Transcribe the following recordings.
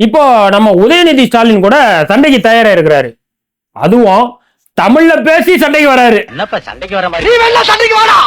இப்போ நம்ம உதயநிதி ஸ்டாலின் கூட சண்டைக்கு தயாரா இருக்கிறாரு அதுவும் தமிழ்ல பேசி சண்டைக்கு வராரு என்னப்பா சண்டைக்கு வர மாதிரி நீ வேணா சண்டைக்கு வாடா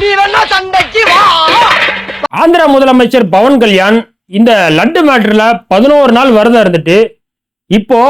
நீ வேணா சண்டைக்கு வா ஆந்திரா முதலமைச்சர் பவன் கல்யாண் இந்த லட்டு மேட்டர்ல பதினோரு நாள் விரதம் இருந்துட்டு இப்போ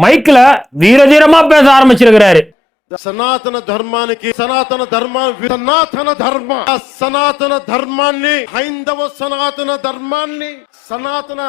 மைக்ல வீரதீரமா பேச ஆரம்பிச்சிருக்கிறாரு సనాతన ధర్మానికి సనాతన ధర్మ సనాతన ధర్మ ఆ సనాతన ధర్మాన్ని హైందవ సనాతన ధర్మాన్ని సనాతన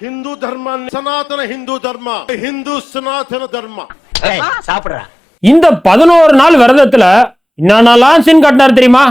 హిందూ ధర్మాన్ని సనాతన హిందూ ధర్మ హిందూ సనాతన ధర్మ ஏய், சாப்பிடுறா இந்த பதினோரு நாள் விரதத்துல என்னென்னலாம் சீன் காட்டினார் தெரியுமா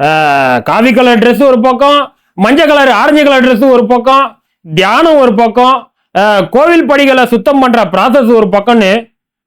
ஆஹ், காவி கலர் Dress ஒரு பக்கம் மஞ்சள் கலர் ஆரஞ்சு கலர் Dress ஒரு பக்கம் தியானம் ஒரு பக்கம் ஆஹ், கோவில் படிகளை சுத்தம் பண்ற ப்ராசஸ் ஒரு பக்கம்னு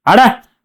அட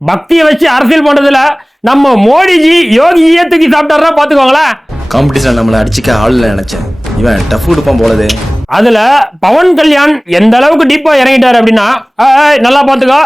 பக்தியை வச்சு அரசியல் பண்றதுல நம்ம மோடிஜி யோகியே தூக்கி சாப்பிட்டாரா பாத்துக்கோங்களேன் காம்படிஷன் நம்மளை அடிச்சுக்க ஆள் நினைச்சேன். இவன் டஃப் கொடுப்பான் போலதே. அதுல பவன் கல்யாண் எந்த அளவுக்கு டீப்பா இறங்கிட்டாரு அப்படின்னா "ஏய், ஏய், நல்லா பாத்துக்கோ.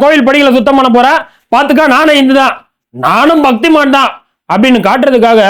கோவில் படிகளை சுத்தம் பண்ண போறேன். பாத்துக்கோ நானும் இந்து தான் நானும் பக்திமான் தான் அப்படின்னு காட்டுறதுக்காக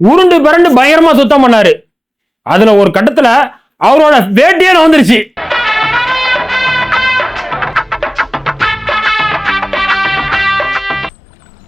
உருண்டு பிறண்டு பயங்கரமா சுத்தம் பண்ணாரு. அதுல ஒரு கட்டத்துல அவரோட வேட்டியே வந்துருச்சு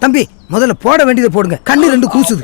தம்பி முதல்ல போட வேண்டியதை போடுங்க. கண்ணு ரெண்டு கூசுது.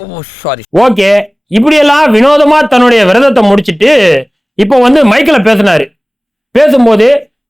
ஓகே இப்படியெல்லாம் வினோதமா தன்னுடைய விரதத்தை முடிச்சிட்டு இப்போ வந்து மைக்ல பேசினாரு. பேசும்போது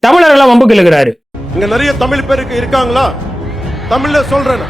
தமிழர்களை வம்புக்கு இழுக்கிறாரு. இங்க நிறைய தமிழ் பேருக்கு இருக்காங்களா? தமிழ்ல சொல்றேன்.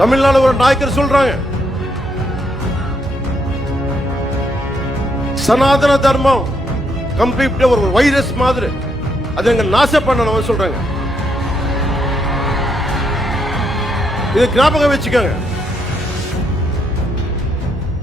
தமிழ்நாடு ஒரு நாயக்கர் சொல்றாங்க. சனாதன தர்மம் கம்ப்ளீட் ஒரு வைரஸ் மாதிரி. அது எங்க நாச பண்ணணும் சொல்றாங்க. இது ஞாபகம் வச்சுக்கோங்க.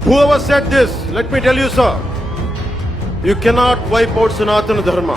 Whoever said this, let me tell you, sir, you cannot wipe out Sanatana Dharma.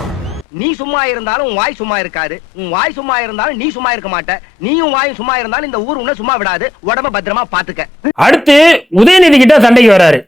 நீ சும்மா இருந்தாலும் உன் வாய் சும்மா இருக்காது. உன் வாய் சும்மா இருந்தாலும் நீ சும்மா இருக்க மாட்ட. நீயும் வாயும் சும்மா இருந்தாலும் இந்த ஊர் உன்னை சும்மா விடாது. உடம்ப பத்திரமா பாத்துக்க. அடுத்து உதயநிதி கிட்ட சண்டைக்கு வராரு.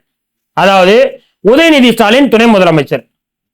அதாவது உதயநிதி ஸ்டாலின் துணை முதலமைச்சர்.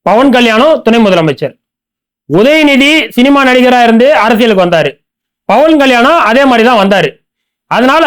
பவன் கல்யாணம் துணை முதலமைச்சர். உதயநிதி சினிமா நடிகரா இருந்து அரசியலுக்கு வந்தாரு. பவன் கல்யாணம் அதே மாதிரி தான் வந்தாரு. அதனால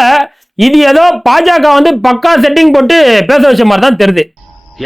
இது ஏதோ பாஜக வந்து பக்கா செட்டிங் போட்டு பேச வச்ச மாதிரி தான் தெரியுது.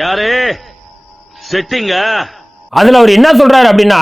யாரு? செட்டிங்கா அதுல அவர் என்ன சொல்றாரு அப்படின்னா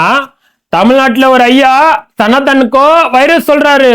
தமிழ்நாட்டுல ஒரு ஐயா சனாதனுக்கோ வைரஸ் சொல்றாரு.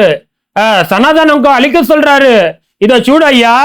சனாதனுக்கோ அழிக்க சொல்றாரு. இத சூடு ஐயா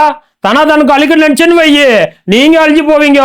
சனாதனுக்கு அழிக்க நினைச்சுன்னு வையு நீங்க அழிஞ்சு போவீங்க.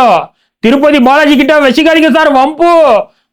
திருப்பதி பாலாஜி கிட்ட வச்சுக்காதீங்க சார் வம்பு.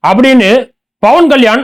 அப்படின்னு பவன் கல்யாண்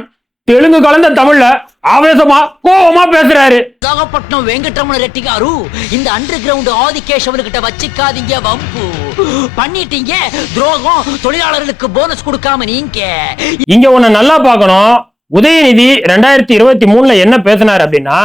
தெலுங்கு கலந்த தமிழ்ல ஆவேசமா கோபமா பேசுறாரு. நாகப்பட்டினம் வெங்கடரமண ரெட்டி காரு இந்த அண்டர் கிரவுண்ட் ஆதிகேஷவன் கிட்ட வச்சுக்காதீங்க வம்பு. பண்ணிட்டீங்க துரோகம் தொழிலாளர்களுக்கு போனஸ் கொடுக்காம நீங்க. இங்க உன்னை நல்லா பார்க்கணும். உதயநிதி ரெண்டாயிரத்தி இருபத்தி மூணுல என்ன பேசினார் அப்படின்னா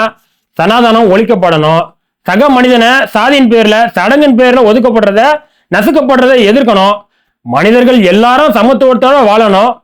சனாதனம் ஒழிக்கப்படணும். சக மனிதனை சாதியின் பேர்ல சடங்கின் பேர்ல ஒதுக்கப்படுறத நசுக்கப்படுறதை எதிர்க்கணும். மனிதர்கள் எல்லாரும் சமத்துவத்தோட வாழணும்.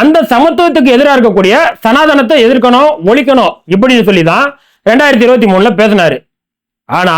அந்த சமத்துவத்துக்கு எதிராக இருக்கக்கூடிய சனாதனத்தை எதிர்க்கணும் ஒழிக்கணும் இப்படின்னு சொல்லி தான் ரெண்டாயிரத்தி இருபத்தி மூணுல பேசினாரு. ஆனா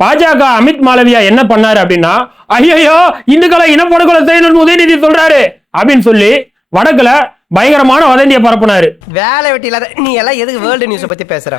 பாஜக அமித் மாளவியா என்ன பண்ணாரு அப்படின்னா ஐயோ இந்துக்களை இனப்படுகொலை செய்யணும்னு உதயநிதி சொல்றாரு அப்படின்னு சொல்லி வடக்குல பயங்கரமான வதந்தியை பரப்புனாரு. வேலை வெட்டி இல்லாத நீ எல்லாம் எதுக்கு வேர்ல்டு நியூஸ பத்தி பேசுற?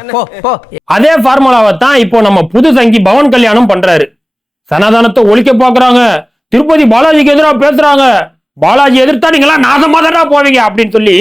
அதே ஃபார்முலாவை தான் இப்போ நம்ம புது சங்கி பவன் கல்யாணம் பண்றாரு. சனாதனத்தை ஒழிக்க பாக்குறாங்க திருப்பதி பாலாஜிக்கு எதிராக பேசுறாங்க. பாலாஜி எதிர்த்தா நீங்களா நாசமா தானே போவீங்க அப்படின்னு சொல்லி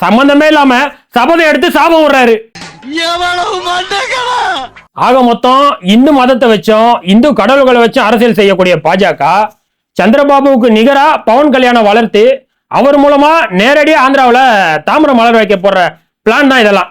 சம்பந்தமே இல்லாம சபதை எடுத்து சாபம் விடுறாரு. ஆக மொத்தம் இந்து மதத்தை வச்சும் இந்து கடவுள்களை வச்சும் அரசியல் செய்யக்கூடிய பாஜக சந்திரபாபுவுக்கு நிகரா பவன் கல்யாணம் வளர்த்து அவர் மூலமா நேரடியா ஆந்திராவுல தாமிர மலர் வைக்க போற பிளான் தான் இதெல்லாம்.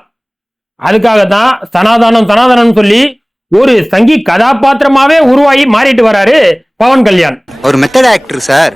அதுக்காக தான் சனாதனம் சனாதனம் சொல்லி ஒரு சங்கி கதாபாத்திரமாவே உருவாகி மாறிட்டு வராரு பவன் கல்யாண். ஒரு மெத்தட் ஆக்டர் சார்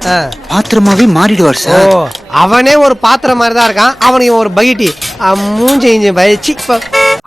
பாத்திரமாவே மாறிடுவார் சார் அவனே ஒரு பாத்திரம் மாதிரி தான் இருக்கான். அவனையும் ஒரு பகிட்டி மூஞ்சி இஞ்சி வச்சு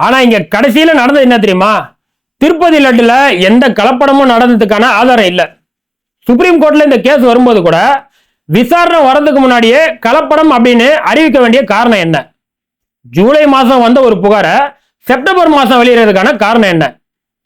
ஆனா இங்க கடைசியில நடந்தது என்ன தெரியுமா? திருப்பதி லட்டுல எந்த கலப்படமும் நடந்ததுக்கான ஆதாரம் இல்ல. சுப்ரீம் கோர்ட்ல இந்த கேஸ் வரும்போது கூட விசாரணை வர்றதுக்கு முன்னாடியே கலப்படம் அப்படின்னு அறிவிக்க வேண்டிய காரணம் என்ன? ஜூலை மாசம் வந்த ஒரு புகாரை செப்டம்பர் மாசம் வெளியிடறதுக்கான காரணம் என்ன?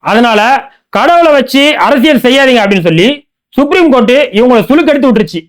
அதனால கடவுளை வச்சு அரசியல் செய்யாதீங்க அப்படின்னு சொல்லி சுப்ரீம் கோர்ட்டு இவங்களை சுலுக்கெடுத்து விட்டுருச்சு.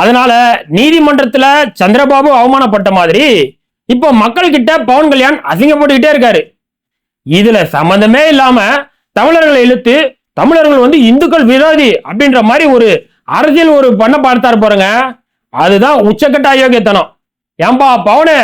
அதனால நீதிமன்றத்துல சந்திரபாபு அவமானப்பட்ட மாதிரி இப்போ மக்கள் கிட்ட பவன் கல்யாண் அசிங்கப்பட்டுக்கிட்டே இருக்காரு. இதுல சம்பந்தமே இல்லாம தமிழர்களை இழுத்து தமிழர்கள் வந்து இந்துக்கள் விரோதி அப்படின்ற மாதிரி ஒரு அரசியல் ஒரு பண்ண பார்த்தாரு பாருங்க. அதுதான் உச்சக்கட்ட அயோக்கியத்தனம். ஏன்பா பவனே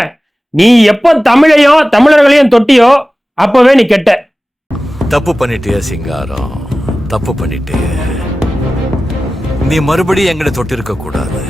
நீ எப்போ தமிழையும் தமிழர்களையும் தொட்டியோ அப்பவே நீ கெட்ட. தப்பு பண்ணிட்டிய சிங்காரம். தப்பு பண்ணிட்டே. நீ மறுபடியும் எங்கட தொட்டிருக்க கூடாது.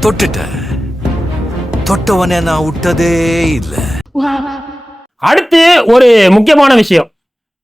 தொட்டுட்ட. தொட்டவனே நான் விட்டதே இல்லை. அடுத்து ஒரு முக்கியமான விஷயம்.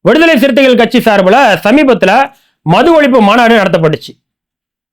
விடுதலை சிறுத்தைகள் கட்சி சார்பில் சமீபத்தில் மது ஒழிப்பு மாநாடு நடத்தப்பட்டுச்சு.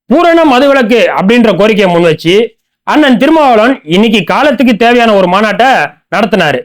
பூரண மதுவிலக்கு அப்படின்ற கோரிக்கையை முன்வச்சு அண்ணன் திருமாவளவன் இன்னைக்கு காலத்துக்கு தேவையான ஒரு மாநாட்டை நடத்தினாரு.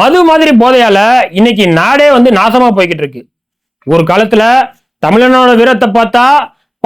மது மாதிரி போதையால இன்னைக்கு நாடே வந்து நாசமா போய்கிட்டு இருக்கு. ஒரு காலத்துல தமிழனோட வீரத்தை பார்த்தா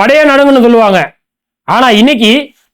படைய நடுங்குன்னு சொல்லுவாங்க. ஆனா இன்னைக்கு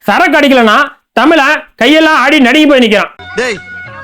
சரக்கு அடிக்கலன்னா தமிழன் கையெல்லாம் ஆடி நடுங்கி போய் நிக்கிறான்.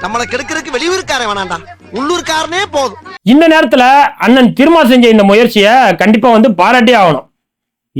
நம்மள கெடுக்கிறதுக்கு வெளியூர்காரன் வேணாண்டா. உள்ளூர்காரனே போதும். இந்த நேரத்துல அண்ணன் திருமா செஞ்ச இந்த முயற்சியை கண்டிப்பா வந்து பாராட்டி ஆகணும்.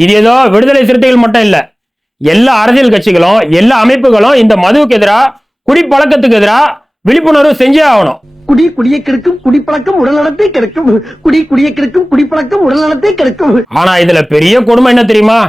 இது ஏதோ விடுதலை சிறுத்தைகள் மட்டும் இல்ல. எல்லா அரசியல் கட்சிகளும் எல்லா அமைப்புகளும் இந்த மதுவுக்கு எதிராக குடிப்பழக்கத்துக்கு எதிராக விழிப்புணர்வு செஞ்சே ஆகணும். குடி குடியை கெடுக்கும் குடிப்பழக்கம் உடல்நலத்தை கெடுக்கும். குடி குடியை கெடுக்கும் குடிப்பழக்கம் உடல்நலத்தை கெடுக்கும். ஆனா இதுல பெரிய கொடுமை என்ன தெரியுமா?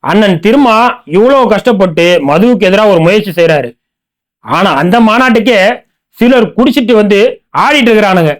அண்ணன் திருமா இவ்வளவு கஷ்டப்பட்டு மதுவுக்கு எதிராக ஒரு முயற்சி செய்றாரு. ஆனா அந்த மாநாட்டுக்கே சிலர் குடிச்சிட்டு வந்து ஆடிட்டு இருக்கிறானுங்க.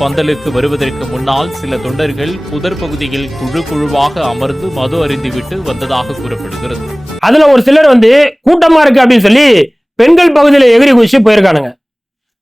பந்தலுக்கு வருவதற்கு முன்னால் சில தொண்டர்கள் புதர் பகுதியில் குழு குழுவாக அமர்ந்து மது அருந்திவிட்டு வந்ததாக கூறப்படுகிறது. அதுல ஒரு சிலர் வந்து கூட்டமா இருக்கு அப்படின்னு சொல்லி பெண்கள் பகுதியில எகிரி குதிச்சு போயிருக்கானுங்க.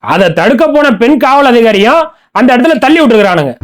அதை தடுக்க போன பெண் காவல் அதிகாரியும் அந்த இடத்துல தள்ளி விட்டுருக்கானுங்க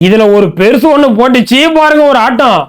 இதுல ஒரு பெருசு ஒண்ணு போட்டுச்சு. பாருங்க ஒரு ஆட்டம்.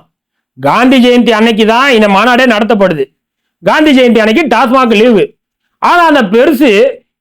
காந்தி ஜெயந்தி அன்னைக்கு தான் இந்த மாநாடே நடத்தப்படுது. காந்தி ஜெயந்தி அன்னைக்கு டாஸ்மாக் லீவு. ஆனா அந்த பெருசு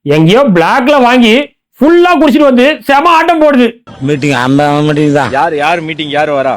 எங்கேயோ பிளாக்ல வாங்கி ஃபுல்லா குடிச்சிட்டு வந்து செம ஆட்டம் போடுது. மீட்டிங் அந்த மீட்டிங் தான். யார் யார் மீட்டிங் யார் வரா?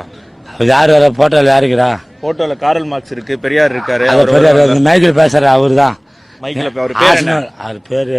யார் வர போட்டோல யாருக்குறா போட்டோல காரல் மார்க்ஸ் இருக்கு பெரியார் இருக்காரு அது பெரிய மைக்கில் பேசுற அவரு தான் மைக்ல அவர் பேர் என்ன? அவர் பேரு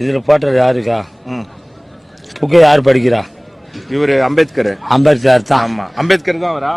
இதுல போட்டது யாருக்கா? ம். புக்கு யார் படிக்கிறா? இவரு அம்பேத்கர். அம்பேத்கர் தான். ஆமா. அம்பேத்கர் தான் வரா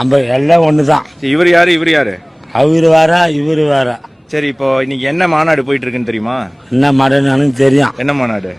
அம்ப எல்லாம் ஒன்று தான் இவர் யாரு? இவர் யாரு? அவரு வேற இவரு வேற சரி இப்போ இன்னைக்கு என்ன மாநாடு போயிட்டு இருக்குன்னு தெரியுமா? என்ன மாடன்னு எனக்கு தெரியும். என்ன மாநாடு?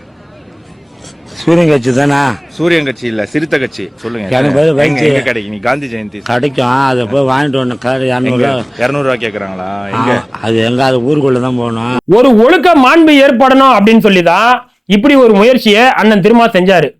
சூரியன் கட்சி தானே? சூரியன் கட்சி இல்ல சிறுத்தை கட்சி. சொல்லுங்க. எனக்கு எங்க கிடைக்கும் நீ காந்தி ஜெயந்தி. கிடைக்கும். அதை போய் வாங்கிட்டு வரணும். கார் இரநூறுவா இருநூறு ரூபா. கேக்குறாங்களா? எங்க? அது எங்க? அது ஊருக்குள்ள தான் போகணும். ஒரு ஒழுக்க மாண்பு ஏற்படணும் அப்படின்னு சொல்லி தான் இப்படி ஒரு முயற்சியை அண்ணன் திருமா செஞ்சாரு.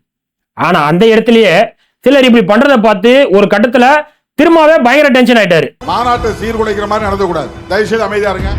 ஆனா அந்த இடத்துலயே சிலர் இப்படி பண்றதை பார்த்து ஒரு கட்டத்துல திருமாவே பயங்கர டென்ஷன் ஆயிட்டாரு. மாநாட்டை சீர்குலைக்கிற மாதிரி நடத்த கூடாது தயவு செய்து அமைதியா இருங்க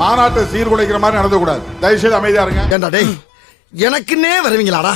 மாநாட்டை சீர்குலைக்கிற மாதிரி நடத்த கூடாது தயவு செய்து அமைதியா இருங்க. ஏண்டா டேய் எனக்குன்னே வருவீங்களாடா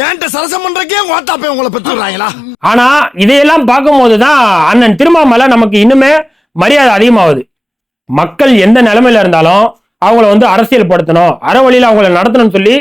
ஏன்ட்ட சரசம் பண்றக்கே ஓட்டாப்பே உங்களை பெற்றுறாங்களா ஆனா இதையெல்லாம் பார்க்கும்போது தான் அண்ணன் திருமா மேல நமக்கு இன்னுமே மரியாதை அதிகமாகுது. மக்கள் எந்த நிலைமையில இருந்தாலும் அவங்கள வந்து அரசியல் படுத்தணும் அறவழியில் அவங்கள நடத்தணும்னு சொல்லி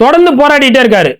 தொடர்ந்து போராடிட்டே இருக்காரு.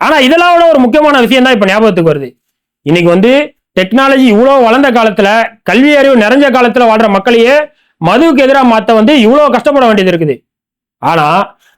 ஆனா இதெல்லாம் விட ஒரு முக்கியமான விஷயம் தான் இப்ப ஞாபகத்துக்கு வருது. இன்னைக்கு வந்து டெக்னாலஜி இவ்வளோ வளர்ந்த காலத்துல கல்வி அறிவு நிறைஞ்ச காலத்துல வாழ்ற மக்களையே மதுவுக்கு எதிராக மாத்த வந்து இவ்வளோ கஷ்டப்பட வேண்டியது இருக்குது. ஆனா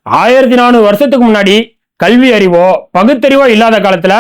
ஆயிரத்தி நானூறு வருஷத்துக்கு முன்னாடி கல்வி அறிவோ பகுத்தறிவோ இல்லாத காலத்துல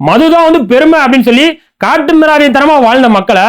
மதுதான் வந்து பெருமை அப்படின்னு சொல்லி காட்டு மிராரியத்தனமா வாழ்ந்த மக்களை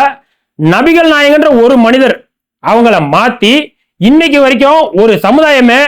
நபிகள் நாயகன்ற ஒரு மனிதர் அவங்கள மாத்தி இன்னைக்கு வரைக்கும் ஒரு சமுதாயமே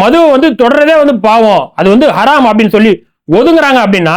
மதுவை வந்து தொடர்றதே வந்து பாவம். அது வந்து ஹராம் அப்படின்னு சொல்லி ஒதுங்குறாங்க அப்படின்னா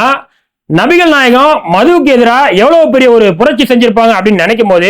நபிகள் நாயகம் மதுவுக்கு எதிராக எவ்வளவு பெரிய ஒரு புரட்சி செஞ்சிருப்பாங்க அப்படின்னு நினைக்கும் போது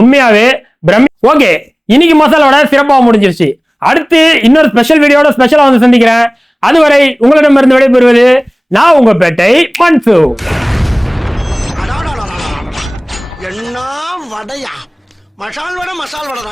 உண்மையாவே பிரம்மி ஓகே இன்னைக்கு மசாலோட சிறப்பாக முடிஞ்சிருச்சு. அடுத்து இன்னொரு ஸ்பெஷல் வீடியோட ஸ்பெஷலா வந்து சந்திக்கிறேன். அதுவரை உங்களிடமிருந்து விடைபெறுவது நான் உங்க பேட்டை மன்சு. என்ன வடையா? மசால் வடை மசால் வடை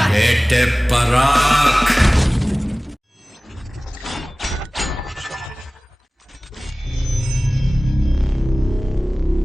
தாயா பரா